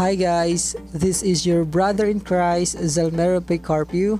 Hi guys, this is your brother in Christ, Zelmero Carpio,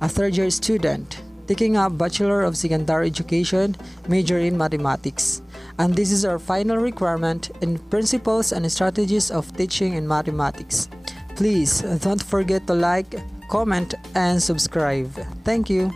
a third year student, taking up Bachelor of Secondary Education, major in Mathematics. And this is our final requirement in Principles and Strategies of Teaching in Mathematics. Please don't forget to like, comment, and subscribe. Thank you.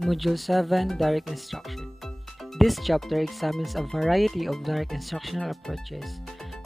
Module 7 Direct Instruction This chapter examines a variety of direct instructional approaches.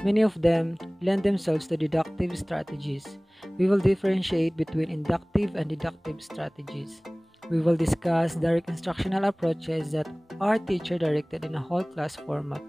Many of them lend themselves to deductive strategies. We will differentiate between inductive and deductive strategies. We will discuss direct instructional approaches that are teacher directed in a whole class format.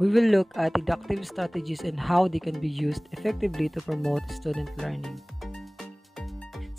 We will look at deductive strategies and how they can be used effectively to promote student learning.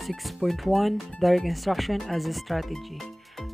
6.1 Direct Instruction as a Strategy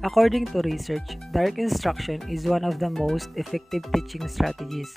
According to research, direct instruction is one of the most effective teaching strategies.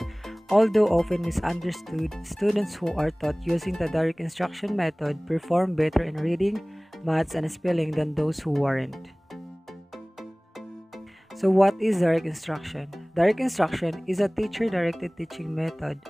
Although often misunderstood, students who are taught using the direct instruction method perform better in reading, maths, and spelling than those who weren't. So, what is direct instruction? Direct instruction is a teacher directed teaching method.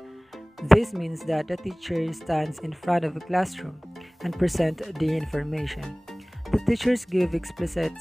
This means that the teacher stands in front of a classroom and present the information. The teachers give explicit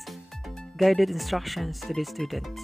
guided instructions to the students.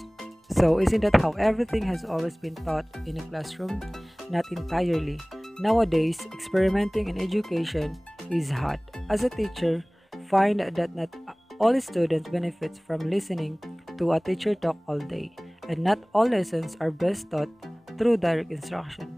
So, isn't that how everything has always been taught in a classroom? Not entirely. Nowadays, experimenting in education is hard. As a teacher, find that not all students benefit from listening to a teacher talk all day, and not all lessons are best taught through direct instruction.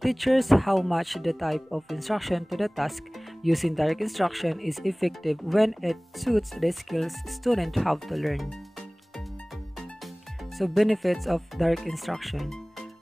Teachers how much the type of instruction to the task Using direct instruction is effective when it suits the skills students have to learn. So benefits of direct instruction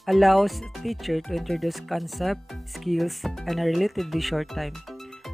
allows teacher to introduce concept, skills, in a relatively short time.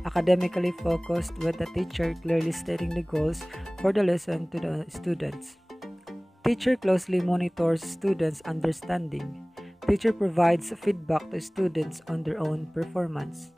Academically focused with the teacher clearly stating the goals for the lesson to the students. Teacher closely monitors students' understanding. Teacher provides feedback to students on their own performance.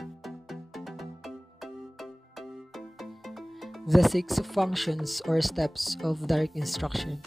The six functions or steps of direct instruction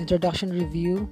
Introduction review,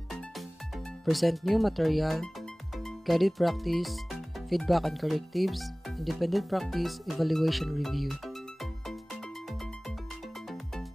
present new material, guided practice, feedback and correctives, independent practice, evaluation review.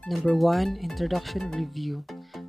Number one, introduction review.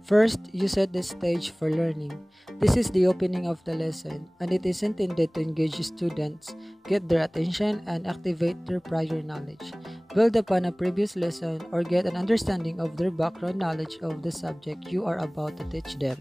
First, you set the stage for learning. This is the opening of the lesson, and it is intended to engage students, get their attention, and activate their prior knowledge build upon a previous lesson, or get an understanding of their background knowledge of the subject you are about to teach them.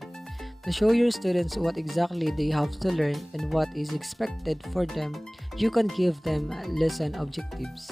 To show your students what exactly they have to learn and what is expected for them, you can give them lesson objectives.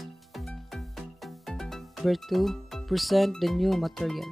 Number 2. Present the new material.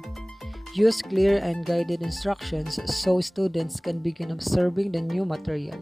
Use clear and guided instructions so students can begin observing the new material.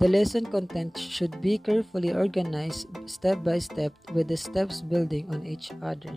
The lesson content should be carefully organized step by step with the steps building on each other.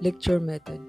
Lecture method.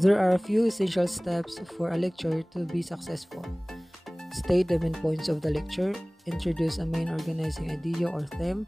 There are a few essential steps for a lecture to be successful. State the main points of the lecture, introduce a main organizing idea or theme,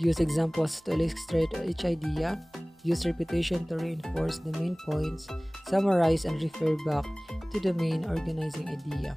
use examples to illustrate each idea, use repetition to reinforce the main points, summarize and refer back to the main organizing idea.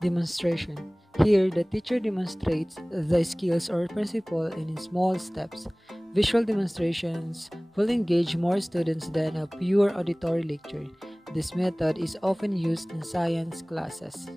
Demonstration. Here, the teacher demonstrates the skills or principle in small steps. Visual demonstrations will engage more students than a pure auditory lecture. This method is often used in science classes.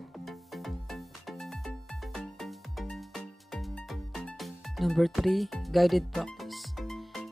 Number 3. Guided practice.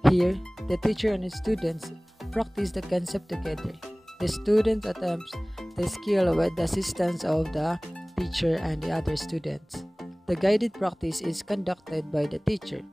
Here, the teacher and the students practice the concept together. The student attempts the skill with the assistance of the teacher and the other students. The guided practice is conducted by the teacher.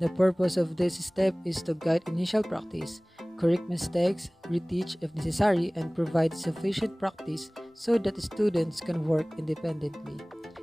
The purpose of this step is to guide initial practice, correct mistakes, reteach if necessary, and provide sufficient practice so that students can work independently.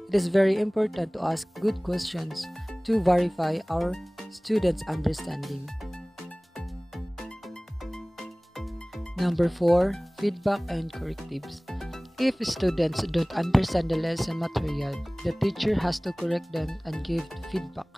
It is very important to ask good questions to verify our students' understanding. Number 4. Feedback and correctives. If students don't understand the lesson material, the teacher has to correct them and give feedback.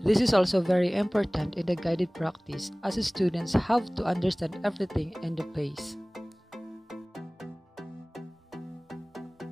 This is also very important in the guided practice as students have to understand everything in the pace.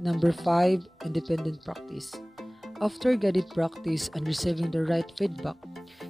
Number 5. Independent practice. After guided practice and receiving the right feedback,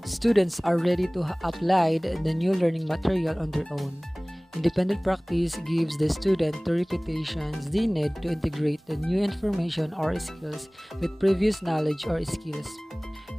students are ready to apply the new learning material on their own. Independent practice gives the student the repetitions they need to integrate the new information or skills with previous knowledge or skills.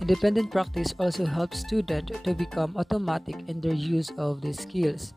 Independent practice also helps students to become automatic in their use of these skills.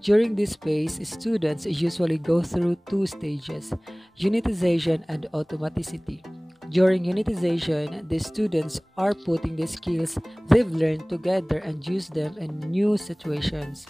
During this phase, students usually go through two stages unitization and automaticity. During unitization, the students are putting the skills they've learned together and use them in new situations.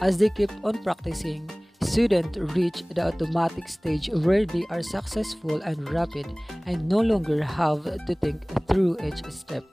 As they keep on practicing, students reach the automatic stage where they are successful and rapid and no longer have to think through each step.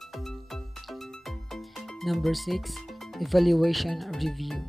Number 6. Evaluation Review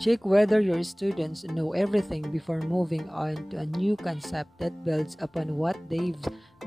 Check whether your students know everything before moving on to a new concept that builds upon what they've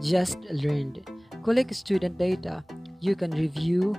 just learned. Collect student data. You can review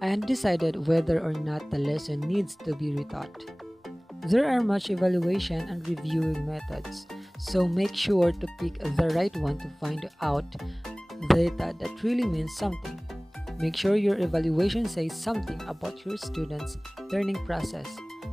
and decided whether or not the lesson needs to be retaught. There are much evaluation and reviewing methods, so make sure to pick the right one to find out data that really means something. Make sure your evaluation says something about your students' learning process.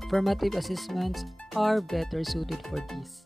Formative assessments are better suited for this.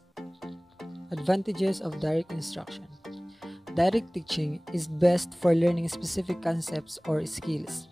Advantages of direct instruction. Direct teaching is best for learning specific concepts or skills.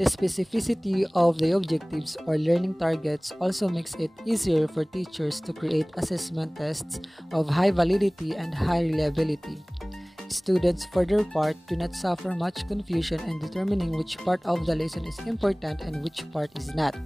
The specificity of the objectives or learning targets also makes it easier for teachers to create assessment tests of high validity and high reliability. Students, for their part, do not suffer much confusion in determining which part of the lesson is important and which part is not.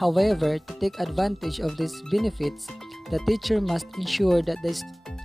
However, to take advantage of these benefits, the teacher must ensure that the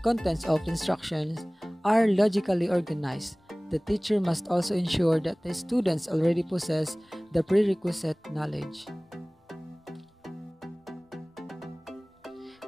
contents of instructions are logically organized the teacher must also ensure that the students already possess the prerequisite knowledge.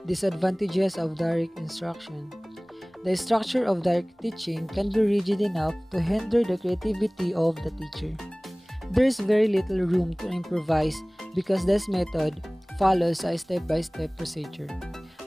Disadvantages of direct instruction The structure of direct teaching can be rigid enough to hinder the creativity of the teacher. There is very little room to improvise because this method follows a step by step procedure.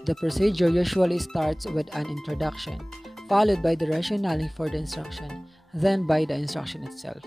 The procedure usually starts with an introduction, followed by the rationale for the instruction, then by the instruction itself.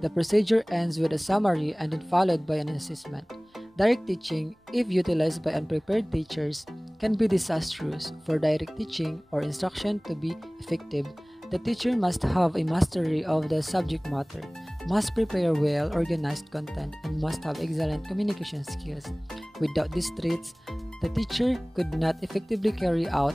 The procedure ends with a summary and then followed by an assessment. Direct teaching, if utilized by unprepared teachers, can be disastrous. For direct teaching or instruction to be effective, the teacher must have a mastery of the subject matter, must prepare well organized content, and must have excellent communication skills. Without these traits, the teacher could not effectively carry out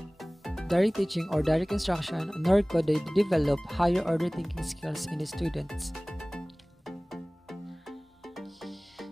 direct teaching or direct instruction, nor could they develop higher order thinking skills in the students.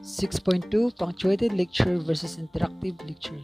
6.2 Punctuated lecture versus interactive lecture.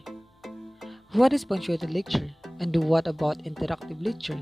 What is punctuated lecture and what about interactive lecture?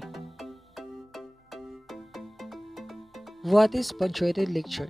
What is punctuated lecture?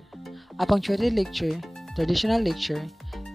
A punctuated lecture, traditional lecture,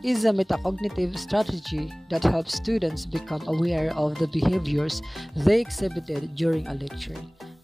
is a metacognitive strategy that helps students become aware of the behaviors they exhibited during a lecture.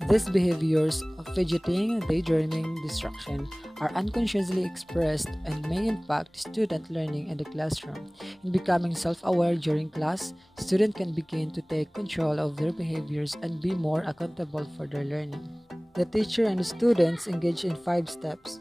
These behaviors of fidgeting, daydreaming, distraction are unconsciously expressed and may impact student learning in the classroom. In becoming self-aware during class, students can begin to take control of their behaviors and be more accountable for their learning. The teacher and the students engage in five steps.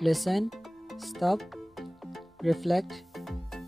Listen, stop, reflect,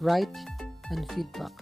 write, and feedback.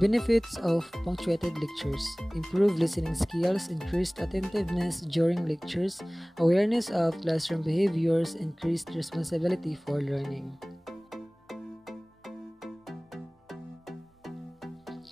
Benefits of punctuated lectures improve listening skills, increased attentiveness during lectures, awareness of classroom behaviors, increased responsibility for learning.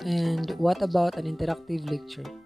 And what about an interactive lecture?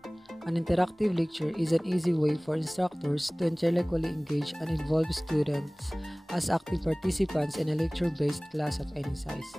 An interactive lecture is an easy way for instructors to intellectually engage and involve students as active participants in a lecture-based class of any size.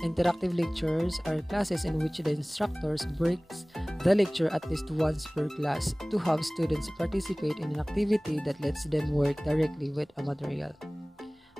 Interactive lectures are classes in which the instructors breaks the lecture at least once per class to have students participate in an activity that lets them work directly with a material.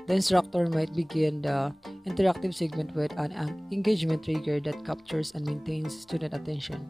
The instructor might begin the interactive segment with an engagement trigger that captures and maintains student attention.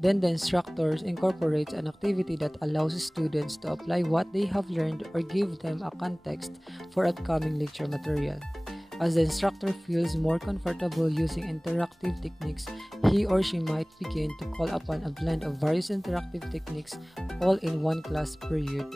Then the instructor incorporates an activity that allows students to apply what they have learned or give them a context for upcoming lecture material. As the instructor feels more comfortable using interactive techniques, he or she might begin to call upon a blend of various interactive techniques all in one class period.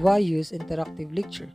Why use interactive lecture?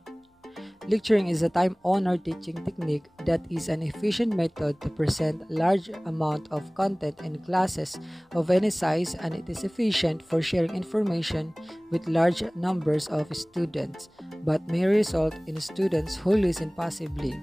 Lecturing is a time-honored teaching technique that is an efficient method to present large amount of content in classes of any size and it is efficient for sharing information with large numbers of students but may result in students who listen passively.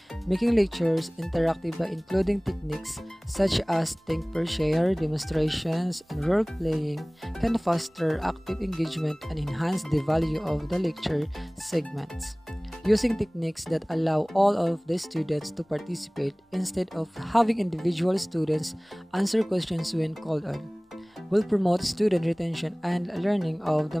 Making lectures interactive by including techniques such as think pair share, demonstrations, and role playing can foster active engagement and enhance the value of the lecture segments using techniques that allow all of the students to participate instead of having individual students answer questions when called on. Will promote student retention and learning of the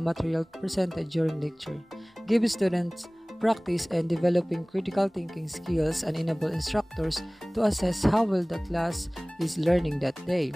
material presented during lecture give students practice and developing critical thinking skills and enable instructors to assess how well the class is learning that day.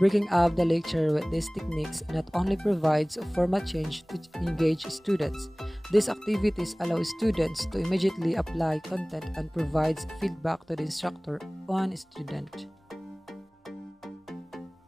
Breaking up the lecture with these techniques not only provides a format change to engage students, these activities allow students to immediately apply content and provides feedback to the instructor on student.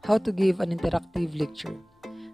How to give an interactive lecture.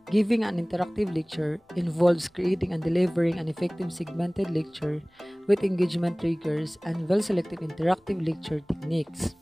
Giving an interactive lecture involves creating and delivering an effective segmented lecture with engagement triggers and well-selected interactive lecture techniques.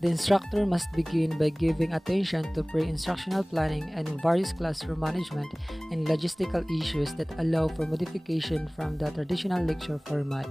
The instructor must begin by giving attention to pre-instructional planning and various classroom management and logistical issues that allow for modification from the traditional lecture format.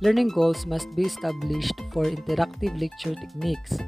Learning goals must be established for interactive lecture techniques.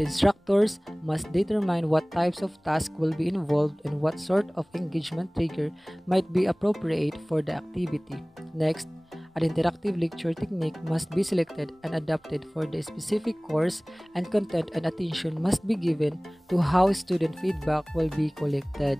Instructors must determine what types of tasks will be involved and what sort of engagement trigger might be appropriate for the activity. Next, an interactive lecture technique must be selected and adapted for the specific course and content and attention must be given to how student feedback will be collected.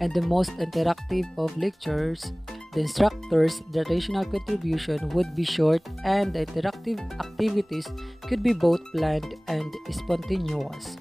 And the most interactive of lectures, the instructor's traditional contribution would be short and the interactive activities could be both planned and spontaneous.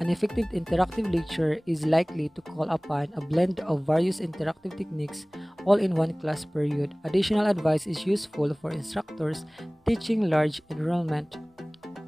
An effective interactive lecture is likely to call upon a blend of various interactive techniques all in one class period. Additional advice is useful for instructors teaching large enrollment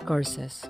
courses.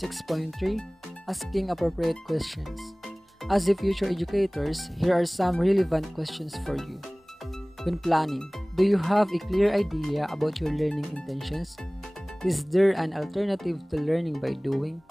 Six point three Asking appropriate questions. As a future educators, here are some relevant questions for you. When planning, do you have a clear idea about your learning intentions? Is there an alternative to learning by doing?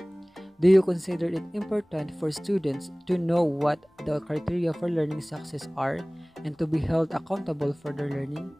Do you consider it important for students to know what the criteria for learning success are and to be held accountable for their learning?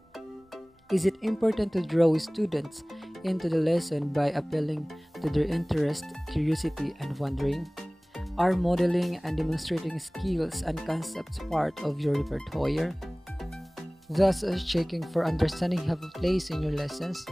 Is it important to draw students into the lesson by appealing to their interest, curiosity, and wondering? Are modeling and demonstrating skills and concepts part of your repertoire? Thus, checking for understanding have a place in your lessons.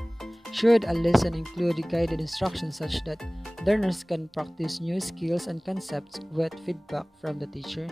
Should a lesson include guided instructions such that learners can practice new skills and concepts with feedback from the teacher?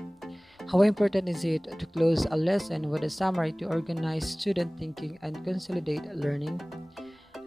How important is it to close a lesson with a summary to organize student thinking and consolidate learning?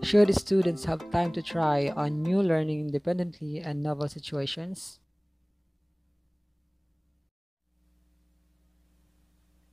Should students have time to try on new learning independently and novel situations?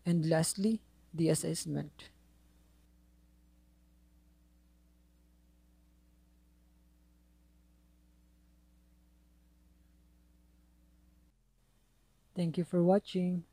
And lastly, the assessment. Thank you for watching.